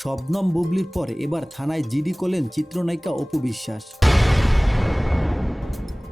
শবনম বুবলির পর এবার থানায় জিডি করলেন চিত্রনায়িকা অপু বিশ্বাস।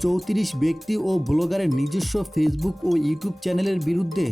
চৌত্রিশ ব্যক্তি ও ব্লগারের নিজস্ব ফেসবুক ও ইউটিউব চ্যানেলের বিরুদ্ধে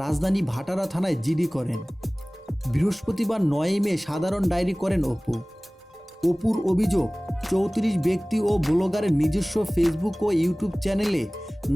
রাজধানী ভাটারা থানায় জিডি করেন। বৃহস্পতিবার নয়ই মে সাধারণ ডায়েরি করেন অপু। অপুর অভিযোগ, চৌত্রিশ ব্যক্তি ও ব্লগারের নিজস্ব ফেসবুক ও ইউটিউব চ্যানেলে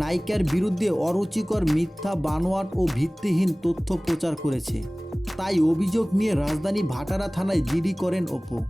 নায়িকার বিরুদ্ধে অরুচিকর মিথ্যা, বানোয়াট ও ভিত্তিহীন তথ্য প্রচার করেছে। তাই অভিযোগ নিয়ে রাজধানী ভাটারা থানায় জিডি করেন অপু।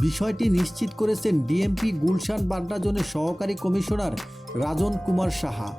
বিষয়টি নিশ্চিত করেছেন ডিএমপি গুলশান বাড্ডা জোনের সহকারী কমিশনার রাজন কুমার সাহা।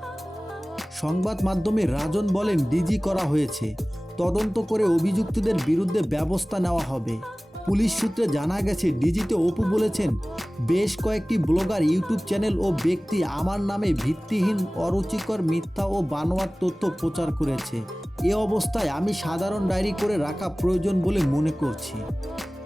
সংবাদ মাধ্যমে রাজন বলেন, ডিজি করা হয়েছে। তদন্ত করে অভিযুক্তদের বিরুদ্ধে ব্যবস্থা নেওয়া হবে। পুলিশ সূত্রে জানা গেছে, ডিজিতে অপু বলেছেন, বেশ কয়েকটি ব্লগার, ইউটিউব চ্যানেল ও ব্যক্তি আমার নামে ভিত্তিহীন, অরুচিকর মিথ্যা ও বানোয়ার তথ্য প্রচার করেছে। এ অবস্থায় আমি সাধারণ ডায়েরি করে রাখা প্রয়োজন বলে মনে করছি।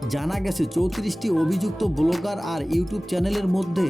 জানা গেছে চৌত্রিশটি অভিযুক্ত ব্লগার আর ইউটিউব চ্যানেলের মধ্যে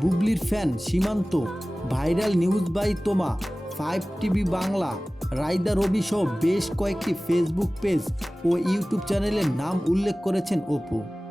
বুবলির fan Shimanto, viral news by তোমা, ফাইভ টিভি বাংলা রাইদা রবি সহ বেশ কয়েকটি ফেসবুক পেজ ও ইউটিউব চ্যানেলের নাম উল্লেখ করেছেন অপু।